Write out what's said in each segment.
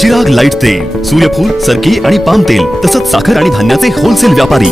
जग लाइट तेल सूर्यफूल सरकी आणि पाम तेल तसंच साखर आणि धान्याचे होलसेल व्यापारी.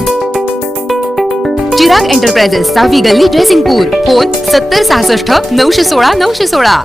चिराग एंटरप्राइजेस सहावी गल्ली ड्रेसिंगपूर फोन सत्तर सहासष्ट नऊशे सोळा नऊशे सोळा.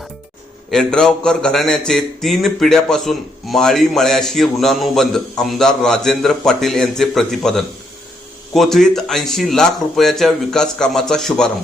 यड्रावकर घराण्याचे तीन पिढ्यापासून माळी मळ्याशी ऋणानुबंध आमदार राजेंद्र पाटील यांचे प्रतिपादन. कोथळीत ऐंशी लाख रुपयाच्या विकास कामाचा शुभारंभ.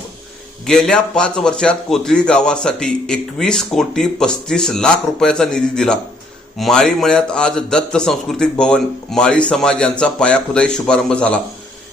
गेल्या पाच वर्षात कोथळी गावासाठी एकवीस कोटी पस्तीस लाख रुपयाचा निधी दिला. माळी मळ्यात आज दत्त सांस्कृतिक भवन माळी समाज यांचा पायाखुदाई शुभारंभ झाला.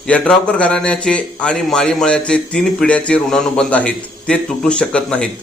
यड्रावकर घराण्याचे आणि माळी मळ्याचे तीन पिढ्याचे ऋणानुबंध आहेत ते तुटू शकत नाहीत.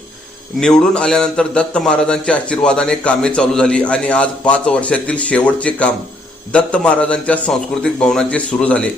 निवडून आल्यानंतर दत्त महाराजांच्या आशीर्वादाने कामे चालू झाली आणि आज पाच वर्षातील शेवटचे काम दत्त महाराजांच्या सांस्कृतिक भवनाचे सुरू झाले.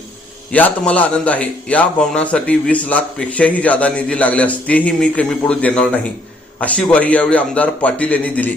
यात मला आनंद आहे. या भवनासाठी वीस लाख पेक्षाही जादा निधी लागल्यास तेही मी कमी पडू देणार नाही अशी ग्वाही यावेळी आमदार पाटील यांनी दिली.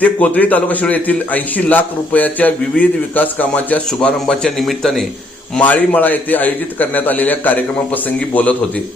ते कोथळी तालुका येथील ऐंशी लाख रुपयाच्या विविध विकास कामाच्या शुभारंभाच्या निमित्ताने माळीमळा येथे आयोजित करण्यात आलेल्या कार्यक्रमाप्रसंगी बोलत होते.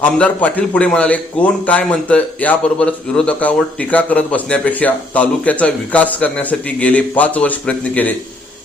आमदार पाटील पुढे म्हणाले कोण काय म्हणतं याबरोबरच विरोधकावर टीका करत बसण्यापेक्षा तालुक्याचा विकास करण्यासाठी गेले पाच वर्ष प्रयत्न केले.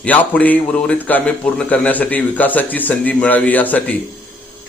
यापुढेही उर्वरित कामे पूर्ण करण्यासाठी विकासाची संधी मिळावी यासाठी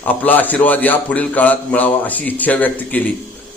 आपला आशीर्वाद यापुढील काळात मिळावा अशी इच्छा व्यक्त केली.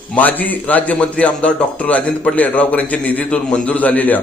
माजी राज्यमंत्री आमदार डॉक्टर राजेंद्र पडले यड्रावकर यांच्या निधीतून मंजूर झालेल्या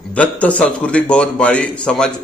दत्त सांस्कृतिक भवन बाळी समाज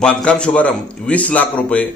बांधकाम शुभारंभ वीस लाख रुपये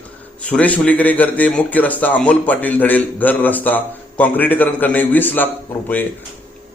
सुरेश हुलीकरे घरते मुख्य रस्ता अमोल पाटील धडेल घर रस्ता कॉन्क्रीटीकरण करणे वीस लाख रुपये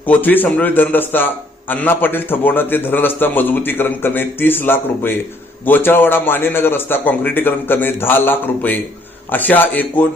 कोथळी समडोळी धरण रस्ता अण्णा पाटील थबोणा ते धरण रस्ता मजबूतीकरण करणे तीस लाख रुपये. गोचाळवाडा मानेनगर रस्ता कॉन्क्रिटीकरण करणे दहा लाख रुपये. अशा एकूण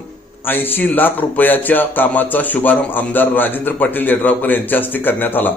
ऐंशी लाख रुपयाच्या कामाचा शुभारंभ आमदार राजेंद्र पाटील यड्रावकर यांच्या हस्ते करण्यात आला.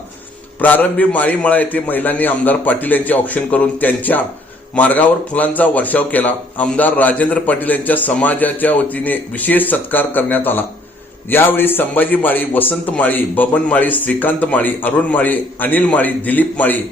प्रारंभी माळीमळा येथे महिलांनी आमदार पाटील यांचे औक्षण करून त्यांच्या मार्गावर फुलांचा वर्षाव केला. आमदार राजेंद्र पाटील यांच्या समाजाच्या वतीने विशेष सत्कार करण्यात आला. यावेळी संभाजी माळी वसंत माळी बबन माळी श्रीकांत माळी अरुण माळी अनिल माळी दिलीप माळी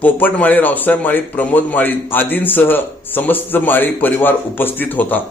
पोपट माळी रावसाहेब माळी प्रमोद माळी आदींसह समस्त माळी परिवार उपस्थित होता.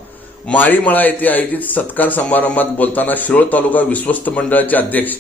माळीमळा येथे आयोजित सत्कार समारंभात बोलताना शिरोळ तालुका विश्वस्त मंडळाचे अध्यक्ष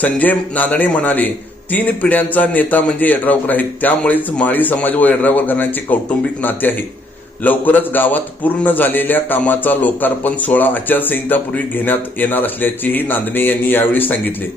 संजय नांदणे म्हणाले तीन पिढ्यांचा नेता म्हणजे येड्रावकर आहेत. त्यामुळेच माळी समाज व येड्रावकर घराण्याचे कौटुंबिक नाते आहे लवकरच गावात पूर्ण झालेल्या कामाचा लोकार्पण सोहळा आचारसंहितापूर्वी घेण्यात येणार असल्याचेही नांदणे यांनी यावेळी सांगितले.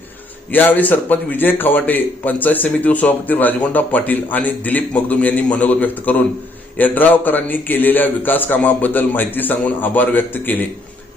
यावेळी सरपंच विजय खवाटे पंचायत समिती सभापती राजगोंडा पाटील आणि दिलीप मगदुम यांनी मनोगत व्यक्त करून यड्रावकरांनी केलेल्या विकास कामाबद्दल माहिती सांगून आभार व्यक्त केले.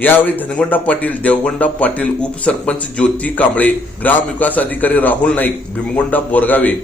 यावेळी धनगोंडा पाटील देवगोंडा पाटील उपसरपंच ज्योती कांबळे ग्रामविकास अधिकारी राहुल नाईक भीमगोंडा बोरगावे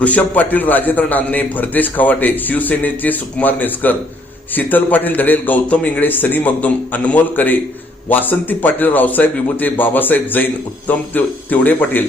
ऋषभ पाटील राजेंद्र नांदणे भरतेश खवाटे शिवसेनेचे सुकुमार नेसकर शीतल पाटील धडेल गौतम इंगळे सनी मगदुम अनमोल करे वासंती पाटील रावसाहेब विभूते बाबासाहेब जैन उत्तम तिवडे पाटील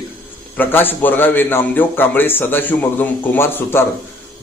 प्रकाश बोरगावे नामदेव कांबळे सदाशिव मगदुम कुमार सुतार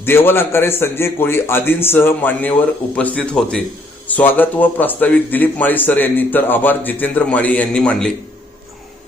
देवल अंकारे संजय कोळी आदींसह मान्यवर उपस्थित होते. स्वागत व प्रास्ताविक दिलीप माळी सर यांनी तर आभार जितेंद्र माळी यांनी मानले.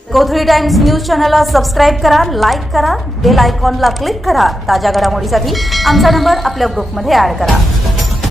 कोथळी टाइम्स न्यूज चॅनलला सबस्क्राईब करा लाईक करा बेल आयकॉनला क्लिक करा. ताज्या घडामोडीसाठी आमचा नंबर आपल्या ग्रुपमध्ये ॲड करा.